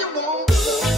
de bom.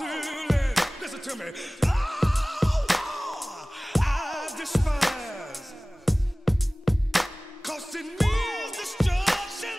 feeling. Listen to me. Oh, I despise. Cause it means destruction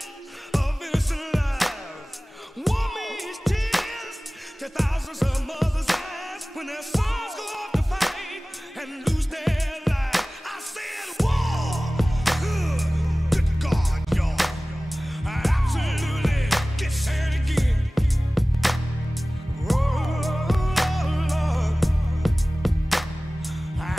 of innocent lives. War means tears to thousands of mothers' eyes when they're.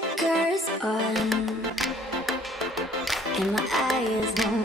flickers on, and my eyes don't.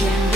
again.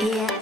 Yeah,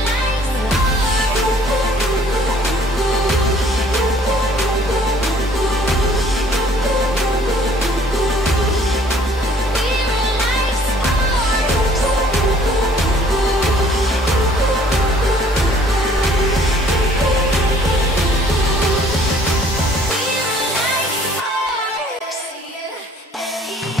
Hello.